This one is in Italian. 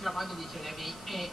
Giovanni di Geremi e